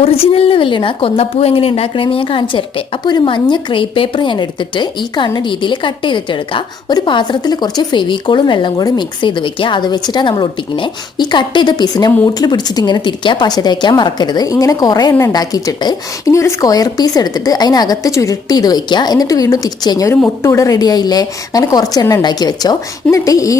ഒറിജിനലിന് വെല്ലണ കൊന്നപ്പൂ എങ്ങനെ ഉണ്ടാക്കണമെന്ന് ഞാൻ കാണിച്ചു തരട്ടെ. അപ്പോൾ ഒരു മഞ്ഞ ക്രേ പേപ്പർ ഞാൻ എടുത്തിട്ട് ഈ കണ്ണ രീതിയിൽ കട്ട് ചെയ്തിട്ട് എടുക്കുക. ഒരു പാത്രത്തിൽ കുറച്ച് ഫെവിക്കോളും വെള്ളം കൂടി മിക്സ് ചെയ്ത് വെക്കുക. അത് വെച്ചിട്ടാണ് നമ്മൾ ഒട്ടിക്കുന്നത് ഈ കട്ട് ചെയ്ത പീസിനെ മൂട്ടിൽ പിടിച്ചിട്ട് ഇങ്ങനെ തിരിക്കുക. പശ തേക്കാൻ മറക്കരുത്. ഇങ്ങനെ കുറേ എണ്ണം ഉണ്ടാക്കിയിട്ടിട്ട് ഇനി ഒരു സ്ക്വയർ പീസ് എടുത്തിട്ട് അതിനകത്ത് ചുരുട്ടി ഇത് വെക്കുക. എന്നിട്ട് വീണ്ടും തിരിച്ചു കഴിഞ്ഞാൽ ഒരു മുട്ടൂടെ റെഡി ആയില്ലേ? അങ്ങനെ കുറച്ച് എണ്ണം ഉണ്ടാക്കി വെച്ചോ. എന്നിട്ട് ഈ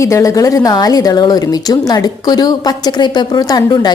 ഇതളുകൾ ഒരു നാല് ഇതളുകൾ ഒരുമിച്ചും നടുക്കൊരു പച്ച ക്രേ പേപ്പർ ഒരു തണ്ടും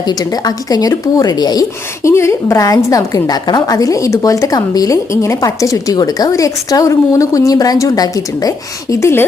ആക്കി കഴിഞ്ഞാൽ ഒരു പൂ റെഡിയായി ഇനി ബ്രാഞ്ച് നമുക്ക് ഉണ്ടാക്കണം അതിൽ ഇതുപോലത്തെ കമ്പിയിൽ ഇങ്ങനെ പച്ച ചുറ്റി കൊടുക്കുക. ഒരു എക്സ്ട്രാ ഒരു മൂന്ന് കുഞ്ഞി ബ്രാഞ്ച് ഉണ്ടാക്കിയിട്ടുണ്ട്. ഇതിൽ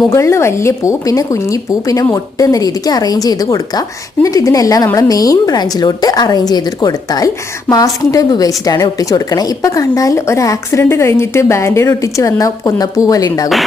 മുകളിൽ വലിയ പൂ പിന്നെ കുഞ്ഞി പൂ പിന്നെ മൊട്ട് എന്ന രീതിക്ക് അറേഞ്ച് ചെയ്ത് കൊടുക്കുക. എന്നിട്ട് ഇതിനെല്ലാം നമ്മൾ മെയിൻ ബ്രാഞ്ചിലോട്ട് അറേഞ്ച് ചെയ്തിട്ട് കൊടുത്താൽ മാസ്കിംഗ് ടൈപ്പ് ഉപയോഗിച്ചിട്ടാണ് ഒട്ടിച്ച് കൊടുക്കണേ. ഇപ്പം കണ്ടാൽ ഒരു ആക്സിഡന്റ് കഴിഞ്ഞിട്ട് ബാൻഡേഡ് ഒട്ടിച്ച് വന്ന കൊന്നപ്പൂ പോലെ ഉണ്ടാകും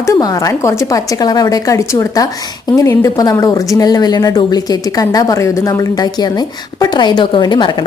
അത് മാറാൻ കുറച്ച് പച്ച കളർ അവിടെയൊക്കെ അടിച്ചു കൊടുത്താൽ എങ്ങനെയുണ്ട് ഇപ്പോൾ നമ്മുടെ ഒറിജിനലിന് വലിയ ഡ്യൂപ്ലിക്കേറ്റ് കണ്ടാൽ പറയൂ ഇത് നമ്മൾ ഉണ്ടാക്കിയാന്ന് അപ്പോൾ ട്രൈ ചെയ്തൊക്കെ വേണ്ടി മറക്കണ്ട.